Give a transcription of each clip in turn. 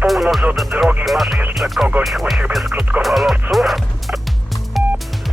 północ od drogi masz jeszcze kogoś u siebie z krótkofalowców?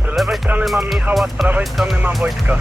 Z lewej strony mam Michała, z prawej strony mam Wojtka.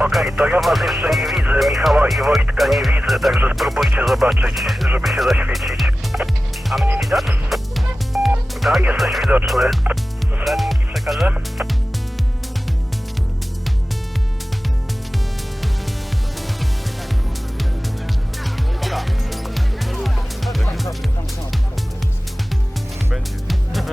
Okej, to ja was jeszcze nie widzę, Michała i Wojtka nie widzę, także spróbujcie zobaczyć, żeby się zaświecić. A mnie widać? Tak, jesteś widoczny. Dobra, przekażę.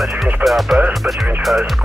SP9 PAP, SP9 HSQ.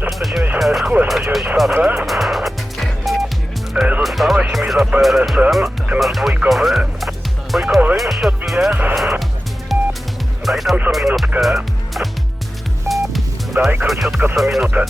SP9 HSQ, SP9 FAP. E, Zostałeś mi za PRS-em. Ty masz dwójkowy. Dwójkowy, już się odbije. Daj tam co minutkę. Daj króciutko co minutę.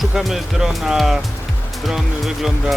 Szukamy drona. Dron wygląda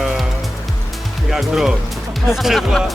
jak dron. Skrzydła,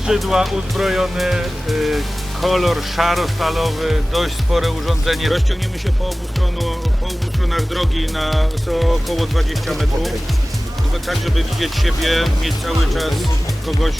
skrzydła uzbrojone, y, kolor szaro-stalowy, dość spore urządzenie. Rozciągniemy się po obu, stronu, po obu stronach drogi na co około 20 metrów, tak żeby widzieć siebie, mieć cały czas kogoś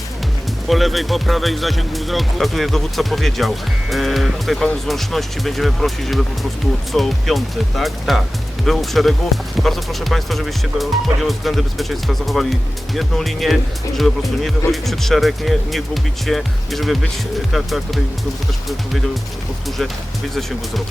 po lewej, po prawej w zasięgu wzroku. Tak tutaj dowódca powiedział, e, tutaj panów z łączności będziemy prosić, żeby po prostu co piąty, tak? Tak. Był w szeregu. Bardzo proszę Państwa, żebyście do, chodzi o względy bezpieczeństwa zachowali jedną linię, żeby po prostu nie wychodzić przed szereg, nie, nie gubić się i żeby być, tak, tak tutaj też powiedział, powtórzę, być w zasięgu wzroku.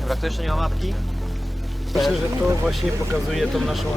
Dobra, kto jeszcze nie ma mapki? Myślę, że to właśnie pokazuje tą naszą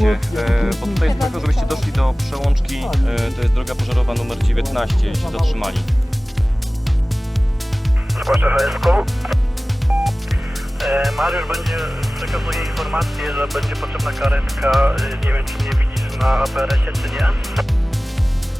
ja klasy. E, bo tutaj jest żebyście doszli do przełączki, e, to jest droga pożarowa numer 19, się zatrzymali. Zgłaszam HSQ. E, Mariusz będzie przekazuje informację, że będzie potrzebna karetka. E, Nie wiem, czy mnie widzisz na APRS-ie, czy nie.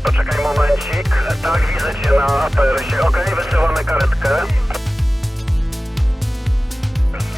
Poczekaj momencik. Tak, widzę Cię na APRS-ie. Okej, wysyłamy karetkę.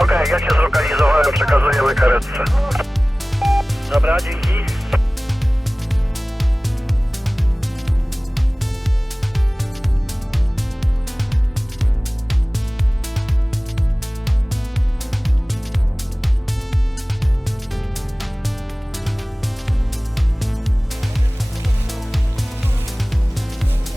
Okej, jak się zlokalizowałem, przekazujemy karetce. Dobra, dzięki.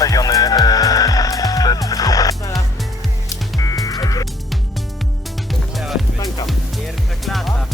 Znaleziony e, przez grupę. Pierwsza klasa.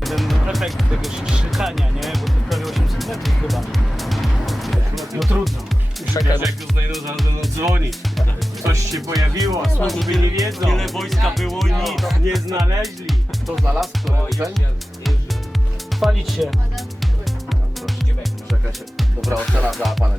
Ten efekt tego szykania, nie? Bo to prawie 800 metrów chyba. No trudno. Jak go znajdą, zaraz będą dzwonić. Coś się pojawiło, a służby nie wiedzą. Ile wojska było, nic nie znaleźli. Kto znalazł? Kto Palić się. Dobra ocena dla pana.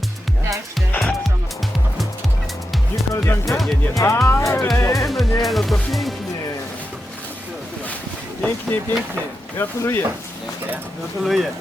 Nie, koleżanka? Nie, nie, nie. Ale, no nie, no to pięknie. Pięknie, pięknie. Gratuluję. Gratuluję.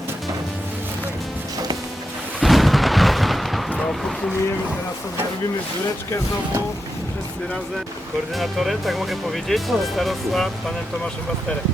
Podsumujemy teraz sobie, robimy zbióreczkę znowu, wszyscy razem. Koordynatorem, tak mogę powiedzieć, starostwa panem Tomaszem Basterem.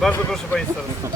Bardzo proszę Panie Starosto.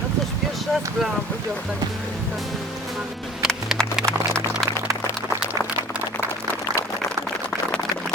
No to już pierwszy raz brałam udział w takim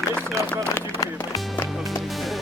Jeszcze raz bardzo dziękuję. Bardzo dziękuję.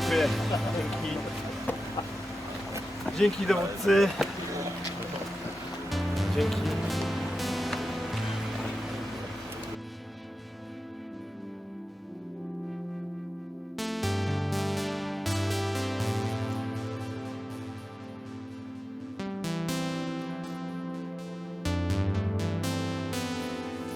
Dziękuję. Dzięki. Dzięki dowódcy. Dzięki.